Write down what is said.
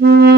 Mm-hmm.